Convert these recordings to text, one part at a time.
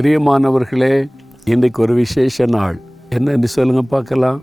பிரியமானவர்களே இன்றைக்கு ஒரு விசேஷ நாள். என்னன்னு சொல்லுங்க பார்க்கலாம்.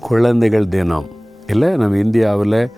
குழந்தைகள் தினம். இல்லை நம்ம இந்தியாவில்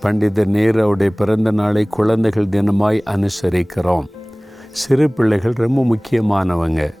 பண்டித நேருடைய பிறந்த நாளை குழந்தைகள் தினமாய் அனுசரிக்கிறோம். சிறு பிள்ளைகள் ரொம்ப முக்கியமானவங்க.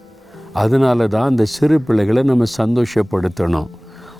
அதனால தான் அந்த சிறு பிள்ளைகளை நம்ம சந்தோஷப்படுத்தணும்.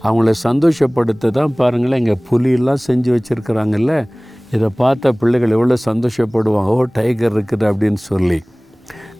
அவங்கள சந்தோஷப்படுத்த தான் பாருங்களேன் இங்கே புலியெல்லாம் செஞ்சு வச்சுருக்குறாங்கல்ல. இதை பார்த்தா பிள்ளைகள் எவ்வளோ சந்தோஷப்படுவாங்க. ஓ டைகர் இருக்குது அப்படின்னு சொல்லி.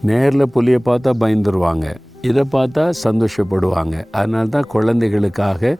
நேரில் புலியை பார்த்தா பயந்துருவாங்க. இதை பார்த்தா சந்தோஷப்படுவாங்க. அதனால தான் குழந்தைகளுக்காக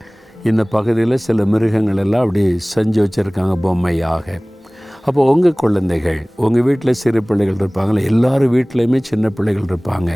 இந்த பகுதியில் சில மிருகங்கள் எல்லாம் அப்படி செஞ்சு வச்சுருக்காங்க பொம்மையாக. அப்போ உங்கள் குழந்தைகள் உங்கள் வீட்டில் சிறு பிள்ளைகள் இருப்பாங்களே எல்லோரும் வீட்லேயுமே சின்ன பிள்ளைகள் இருப்பாங்க.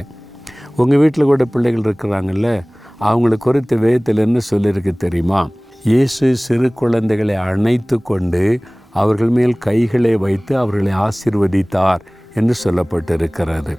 உங்கள் வீட்டில் கூட பிள்ளைகள் இருக்கிறாங்கல்ல அவங்களை குறித்து வேதத்தில் என்ன சொல்லியிருக்கு தெரியுமா? இயேசு சிறு குழந்தைகளை அணைத்து கொண்டு அவர்கள் மேல் கைகளை வைத்து அவர்களை ஆசிர்வதித்தார் என்று சொல்லப்பட்டிருக்கிறது.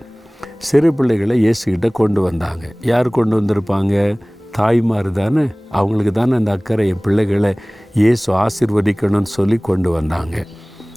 சிறு பிள்ளைகளை இயேசுகிட்ட கொண்டு வந்தாங்க. யார் கொண்டு வந்திருப்பாங்க? தாய்மார் தானே. அவங்களுக்கு தானே அந்த அக்கறை. என் பிள்ளைகளை இயேசு ஆசிர்வதிக்கணும்னு சொல்லி கொண்டு வந்தாங்க.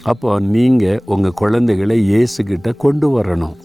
அப்போ நீங்கள் உங்கள் குழந்தைகளை இயேசுக்கிட்ட கொண்டு வரணும்.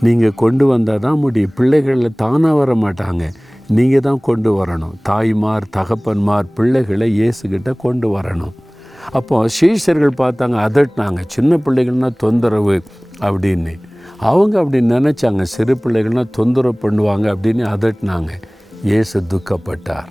நீங்கள் கொண்டு வந்தால் தான் முடியும். பிள்ளைகளில் தானாக வர மாட்டாங்க. நீங்கள் தான் கொண்டு வரணும். தாய்மார் தகப்பன்மார் பிள்ளைகளை இயேசுக்கிட்ட கொண்டு வரணும். அப்போ சீஷர்கள் பார்த்தாங்க அதட்டினாங்க. சின்ன பிள்ளைகள்னால் தொந்தரவு அப்படின்னு. அவங்க அப்படி நினச்சாங்க சிறு பிள்ளைகள்னால் தொந்தரவு பண்ணுவாங்க அப்படின்னு அதட்டினாங்க. இயேசு துக்கப்பட்டார்.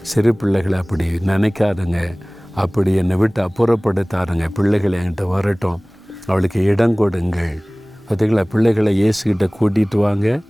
சிறு பிள்ளைகளை அப்படி நினைக்காதுங்க. அப்படி என்னை விட்டு அப்புறப்படுத்தாருங்க. பிள்ளைகளை என்கிட்ட வரட்டும். அவளுக்கு இடம் கொடுங்கள். பார்த்தீங்களா பிள்ளைகளை இயேசுகிட்ட கூட்டிகிட்டு வாங்க.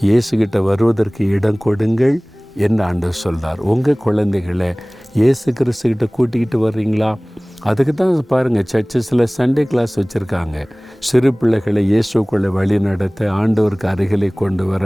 இயேசுகிட்ட வருவதற்கு இடம் கொடுங்கள் என்று ஆண்டு சொல்கிறார் உங்கள் குழந்தைகளை இயேசு கிறிஸ்துக்கிட்ட கூட்டிக்கிட்டு வர்றீங்களா? அதுக்கு தான் பாருங்கள் சர்ச்சஸில் சண்டே கிளாஸ் வச்சுருக்காங்க. சிறு பிள்ளைகளை இயேசுக்குள்ளே வழி நடத்த ஆண்டவருக்கு அருகிலே கொண்டு வர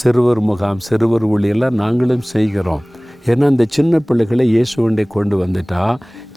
சிறுவர் முகாம் சிறுவர் ஊழியெல்லாம் நாங்களும் செய்கிறோம். ஏன்னா அந்த சின்ன பிள்ளைகளை இயேசுவண்டை கொண்டு வந்துட்டா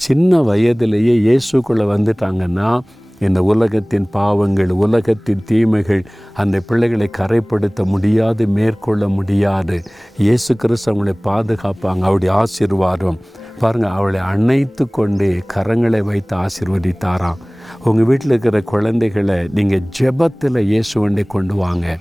சின்ன வயதிலேயே இயேசுக்குள்ளே வந்துட்டாங்கன்னா இந்த உலகத்தின் பாவங்கள் உலகத்தின் தீமைகள் அந்த பிள்ளைகளை கரைப்படுத்த முடியாது மேற்கொள்ள முடியாது. இயேசு கிறிஸ்து அவங்களை பாதுகாப்பாங்க அவருடைய ஆசீர்வாதம். பாருங்கள் அவளை அணைத்து கொண்டு கரங்களை வைத்து ஆசீர்வதித்தாராம். உங்கள் வீட்டில் இருக்கிற குழந்தைகளை நீங்கள் ஜெபத்தில் இயேசுவண்டை கொண்டு வாங்க.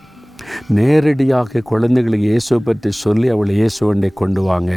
நேரடியாக குழந்தைகளுக்கு இயேசுவை பற்றி சொல்லி அவளை இயேசுவண்டை கொண்டு வாங்க.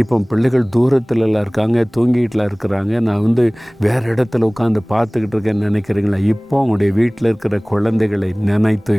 இப்போ பிள்ளைகள் தூரத்துலலாம் இருக்காங்க தூங்கிட்டுலாம் இருக்கிறாங்க. நான் வந்து வேறு இடத்துல உட்காந்து பார்த்துக்கிட்டு இருக்கேன்னு நினைக்கிறீங்களா? இப்போ உங்களுடைய வீட்டில் இருக்கிற குழந்தைகளை நினைத்து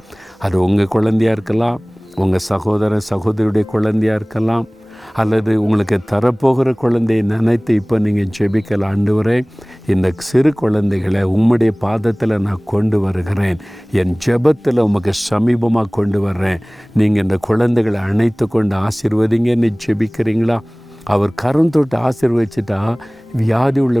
அது உங்கள் குழந்தையாக இருக்கலாம் உங்கள் சகோதர சகோதரியுடைய குழந்தையாக இருக்கலாம் அல்லது உங்களுக்கு தரப்போகிற குழந்தையை நினைத்து இப்போ நீங்கள் ஜெபிக்கல ஆண்டவரே இந்த சிறு குழந்தைகளை உம்முடைய பாதத்தில் நான் கொண்டு வருகிறேன். என் ஜெபத்தில் உமக்கு சமீபமாக கொண்டு வர்றேன். நீங்கள் இந்த குழந்தைகளை அணைத்து கொண்டு ஆசீர்வதிங்கன்னு ஜெபிக்கிறீங்களா? அவர் கரம் தொட்டு வியாதி உள்ள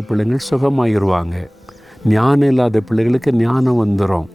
பிள்ளைங்கள் சுகமாயிருவாங்க. ஞானம் இல்லாத பிள்ளைகளுக்கு ஞானம் வந்துடும்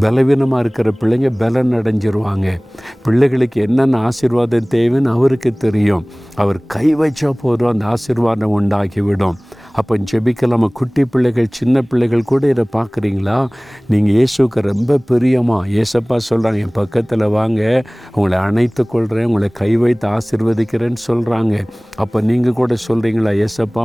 பலவீனமாக இருக்கிற பிள்ளைங்க பலன் அடைஞ்சிருவாங்க. பிள்ளைகளுக்கு என்னென்ன ஆசீர்வாதம் தேவைன்னு அவருக்கு தெரியும். அவர் கை வச்சா போதும் அந்த ஆசீர்வாதம் உண்டாகிவிடும். அப்போ ஜெபிக்கலாமா குட்டி பிள்ளைகள் சின்ன பிள்ளைகள் கூட இதை பார்க்குறீங்களா? நீங்கள் இயேசுக்கு ரொம்ப பிரியமா ஏசப்பா சொல்கிறாங்க என் பக்கத்தில் வாங்க உங்களை அணைத்து கொள்கிறேன் உங்களை கை வைத்து ஆசிர்வதிக்கிறேன்னு சொல்கிறாங்க அப்போ நீங்கள் கூட சொல்கிறீங்களா ஏசப்பா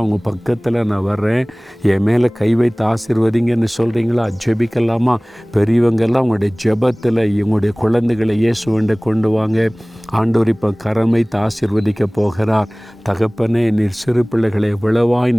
உங்கள் பக்கத்தில் நான் வர்றேன் என் மேலே கை வைத்து ஆசிர்வதிங்கன்னு சொல்கிறீங்களா ஜெபிக்கலாமா? பெரியவங்கெல்லாம் உங்களுடைய ஜெபத்தில் உங்களுடைய குழந்தைகளை இயேசுவண்டை கொண்டு வாங்க. ஆண்டவர் இப்போ கரமைத்து ஆசிர்வதிக்க போகிறார். தகப்பனே நீர் சிறு பிள்ளைகளை எவ்வளவாய்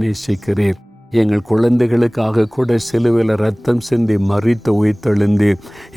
இருக்கிறீர் எங்கள் குழந்தைகளுக்காக கூட சிலுவையில் ரத்தம் சிந்தி மறித்து உயிர்த்தெழுந்து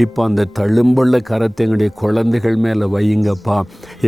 இப்போ அந்த தழும்புள்ள கரத்தை எங்களுடைய குழந்தைகள் மேலே வையுங்கப்பா.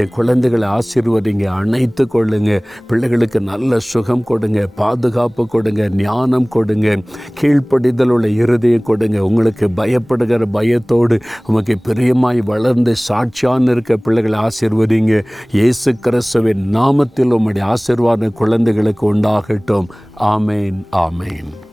என் குழந்தைகளை ஆசீர்வதிங்க அணைத்து கொள்ளுங்க. பிள்ளைகளுக்கு நல்ல சுகம் கொடுங்க பாதுகாப்பு கொடுங்க ஞானம் கொடுங்க. கீழ்ப்படிதல் உள்ள இருதயம் கொடுங்க. உங்களுக்கு பயப்படுகிற பயத்தோடு உமக்கு பிரியமாய் வளர்ந்து சாட்சியான இருக்க பிள்ளைகளை ஆசீர்வதிங்க. இயேசு கிறிஸ்துவின் நாமத்தில் உம்முடைய ஆசீர்வாத குழந்தைகளுக்கு உண்டாகட்டும். Amen, Amen.